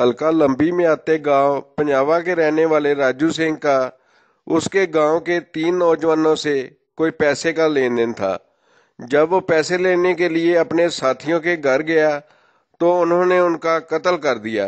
हल्का लंबी में आते गाँव पंजावा के रहने वाले राजू सिंह का, उसके गाँव के तीन नौजवानों से कोई पैसे का लेन देन था। जब वो पैसे लेने के लिए अपने साथियों के घर गया तो उन्होंने उनका कत्ल कर दिया।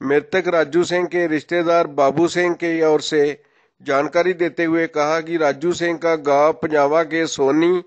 मृतक राजू सिंह के रिश्तेदार बाबू सिंह की ओर से जानकारी देते हुए कहा कि राजू सिंह का गाँव पंजावा के सोनी,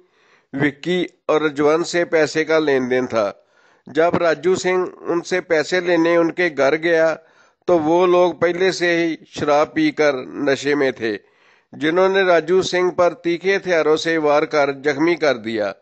विक्की और रजवंत से पैसे का लेन देन था। जब राजू सिंह उनसे पैसे लेने उनके घर गया तो वो लोग पहले से ही शराब पीकर नशे में थे। जिन्होंने राजू सिंह पर तीखे हथियारों से वार कर, जख्मी कर दिया,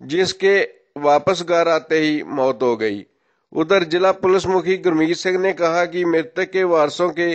जिसके वापस घर आते ही मौत हो गई। उधर जिला पुलिस मुखी गुरमीत सिंह ने कहा कि मृतक के वारसों के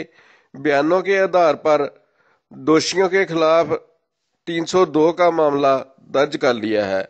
बयानों के आधार पर दोषियों के खिलाफ 302 का मामला दर्ज कर लिया है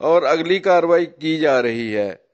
और अगली कार्रवाई की जा रही है।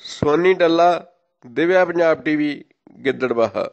ਸੋਨੀ ਡੱਲਾ ਦਿਵਿਆ ਪੰਜਾਬ ਟੀਵੀ ਗਿੱਦੜਬਾਹਾ।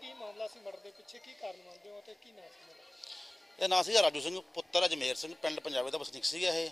ਕੀ ਮਾਮਲਾ ਸੀ ਰਾਜੂ ਸਿੰਘ ਪੁੱਤਰ ਅਜਮੇਰ ਸਿੰਘ ਪਿੰਡ ਪੰਜਾਬੇ ਦਾ ਵਸਨੀਕ ਸੀਗਾ ਇਹ।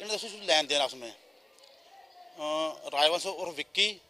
ਇਹਨਾਂ ਦਾ ਸੀ ਲੈਣ ਦੇਣ ਆਪਸ ਸਮੇਂ ਅ, ਰਾਜਵੰਸ਼ ਔਰ ਵਿੱਕੀ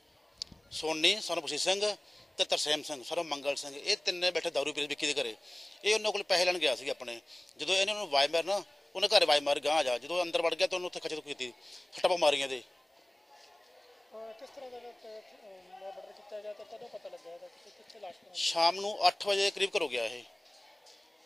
ਸੋਨੀ ਸਾਨੂੰ ਬਸੀ ਸਿੰਘ ਤੇ ਤਰਸੇਮ ਸਿੰਘ ਸਰੋ ਮੰਗਲ ਸਿੰਘ। ਇਹ ਤਿੰਨੇ ਬੈਠੇ ਦਾਰੂ ਪੀ ਵਿੱਕੀ ਦੇ ਘਰੇ। ਇਹ ਉਹਨਾਂ ਕੋਲ ਪੈਸੇ ਲੈਣ ਗਿਆ ਸੀ ਆਪਣੇ। ਜਦੋਂ ਇਹਨਾਂ ਨੂੰ ਵਾਇਮਰ ਨਾ ਉਹਨੇ ਘਰੇ ਵਾਈ ਮਾਰ ਗਾਂ ਜਾ। ਜਦੋਂ ਅੰਦਰ ਵੜ ਗਿਆ ਤਾਂ ਉਹਨੂੰ ਉੱਥੇ ਖਚਤ ਕੀਤੀ ਸੱਟਾਂ ਮਾਰੀਆਂ ਦੇ ਅਹ ਕਿਸ ਤਰ੍ਹਾਂ ਦਾ ਮਰਡਰ ਕੀਤਾ ਗਿਆ ਤੇ ਕਦੋਂ ਪਤਾ ਲੱਗਿਆ ਇਹਦਾ? ਕਿ ਕਿੱਥੇ ਲਾਸ਼ ਪਈ ਸ਼ਾਮ ਨੂੰ 8 ਵਜੇ ਕਰੀਬ ਘਰੋਂ ਗਿਆ ਇਹ।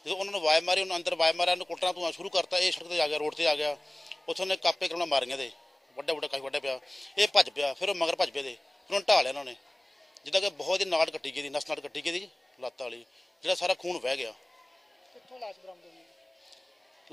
ਜਦੋਂ ਉਹਨਾਂ ਨੂੰ ਵਾਏ ਮਾਰੀ ਉਹਨਾਂ ਅੰਦਰ ਵਾਏ ਮਾਰਿਆ ਉਹਨੂੰ ਕੁੱਟਣਾ ਧੂਆਂ ਸ਼ੁਰੂ ਕਰਤਾ। ਇਹ ਸੜਕ ਤੇ ਆ ਗਿਆ ਰੋਡ ਤੇ ਆ ਗਿਆ। ਉੱਥੋਂ ਨੇ ਕਾਪੇ ਕਰਨਾ ਮਾਰੀਆਂ ਦੇ ਵੱਡਾ ਵੱਡਾ ਕਾਫੀ ਵੱਡਾ ਪਿਆ। ਇਹ ਭੱਜ ਪਿਆ ਫਿਰ ਉਹ ਮਗਰ ਭੱਜ ਪਏ ਦੇ ਫਿਰ ਉਹਨੂੰ ਢਾਲਿਆ ਇਹਨਾਂ ਨੇ। ਜਿੱਦਾਂ ਕਿ ਬਹੁਤ ਹੀ ਨਾੜ ਕੱਟੀ ਗਈ ਦੀ ਨਸ ਨਾੜ ਕੱਟੀ ਗਈ ਦੀ ਲੱਤ ਵਾਲੀ। ਜਿਹੜਾ ਸਾਰਾ ਖੂਨ ਵਹਿ ਗਿਆ। ਕਿੱਥੋਂ ਲਾਸ਼ ਬਰਾਮਦ ਹੋਈ?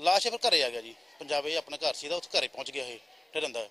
ਲਾਸ਼ ਫਿਰ ਘਰੇ ਆ ਗਿਆ ਜੀ। ਪੰਜਾਬੇ ਆਪਣਾ ਘਰ ਸੀ ਉੱਥੇ ਘਰੇ ਪਹੁੰਚ ਗਿਆ ਇਹ ਢਰੰਦਾ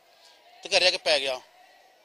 ਤੇ ਘਰੇ ਆ ਕੇ ਪੈ ਗਿਆ।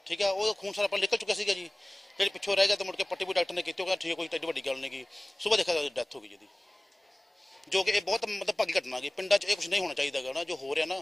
ਠੀਕ ਆ ਉਹ ਖੂਨ ਸਾਰਾ ਪਰ ਨਿਕਲ ਚੁੱਕਿਆ ਸੀਗਾ ਜੀ। ਜਿਹੜੀ ਪਿੱਛੋਂ ਰਹਿ ਗਿਆ ਤੇ ਮੁੜ ਕੇ ਪੱਟੀ ਵੀ ਡਾਕਟਰ ਨੇ ਕੀਤੀ ਉਹ ਕਹਿੰਦਾ ਠੀਕ ਹੈ, ਕੋਈ ਟੱਡੀ ਵੱਡੀ ਗੱਲ ਨਹੀਂ ਗੀ। ਸਵੇਰ ਦੇਖਿਆ ਡੈਥ ਹੋ ਗਈ ਜਿਹਦੀ ਜੋ ਕਿ ਇਹ ਬਹੁਤ ਮਤਲਬ ਭਾਗੀ ਘਟਨਾ ਗਈ ਪਿੰਡਾਂ 'ਚ ਇਹ ਕੁਝ ਨਹੀਂ ਹੋਣਾ ਚਾਹੀਦਾ ਗਾ ਨਾ ਜੋ ਹੋ ਰਿਹਾ ਨਾ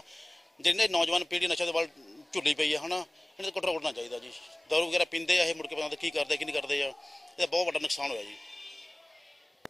ਜਿਹਨੇ ਨੌਜਵਾਨ ਪੀੜ੍ਹੀ ਨਸ਼ੇ ਦੇ ਵੱਲ ਝੁੱਲੀ ਪਈ ਆ ਹਨਾ ਇਹਨਾਂ ਤੇ ਕੰਟਰੋਲ ਕਰਨਾ ਚਾਹੀਦਾ ਜੀ। ਦਾਰੂ ਵਗੈਰਾ ਪੀਂਦੇ ਆ ਇਹ ਮੁੜ ਕੇ ਪਤਾ ਨਹੀਂ ਕੀ ਕਰਦੇ ਕੀ ਨਹੀਂ ਕਰਦੇ ਆ। ਇਹਦਾ ਬਹੁਤ ਵੱਡਾ ਨੁਕਸਾਨ ਹੋਇਆ ਜੀ।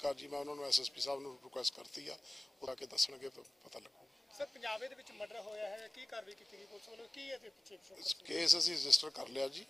ਸਰਕਾਰ ਜੀ ਮੈਂ ਉਹਨਾਂ ਨੂੰ ਐਸਐਸਪੀ ਸਾਹਿਬ ਨੂੰ ਰਿਕੁਐਸਟ ਕਰਤੀ ਆ ਉਹ ਆ ਕੇ ਦੱਸਣਗੇ ਤਾਂ ਪਤਾ ਲੱਗੂ ਸਰ ਪੰਜਾਬੇ ਦੇ ਵਿੱਚ ਮਰਡਰ ਹੋਇਆ ਹੈ ਕੀ ਕਾਰਵਾਈ ਕੀਤੀ ਗਈ? ਪੁਲਿਸ ਵੱਲੋਂ ਕੀ ਇਹਦੇ ਪਿੱਛੇ ਇਸ ਕੇਸ ਅਸੀਂ ਰਜਿਸਟਰ ਕਰ ਲਿਆ ਜੀ।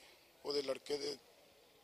ਉਹਦੇ ਲੜਕੇ ਦੇ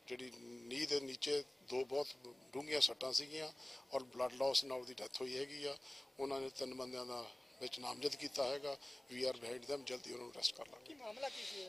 ਜਿਹੜੀ ਨੀਂਹ ਦੇ ਨੀਚੇ ਦੋ ਬਹੁਤ ਡੂੰਘੀਆਂ ਸੱਟਾਂ ਸੀਗੀਆਂ ਔਰ ਬਲੱਡ ਲਾਸ ਨਾਲ ਉਹਦੀ ਡੈਥ ਹੋਈ ਹੈਗੀ ਆ। ਉਹਨਾਂ ਨੇ ਤਿੰਨ ਬੰਦਿਆਂ ਦਾ ਵਿੱਚ ਨਾਮਜ਼ਦ ਕੀਤਾ ਹੈਗਾ। ਵੀ ਆਰ ਬਿਹਾਈਂਡ them ਜਲਦੀ ਉਹਨਾਂ ਨੂੰ ਅਰੈਸਟ ਕਰ ਲਾਂਗੇ। ਕੀ ਮਾਮਲਾ ਕੀ ਸੀ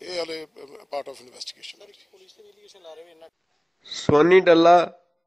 ਇਹ ਹਲੇ ਪਾਰਟ ਆਫ ਇਨਵੈਸਟੀਗੇਸ਼ਨ ਹੈ ਜੀ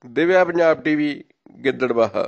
ਪੁਲਿਸ ਦੇ ਇਲੀਗੇਸ਼ਨ ਲਾ